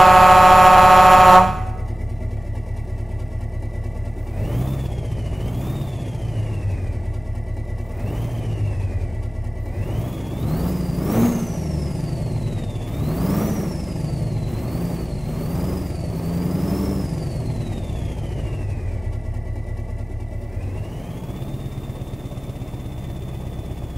Ah.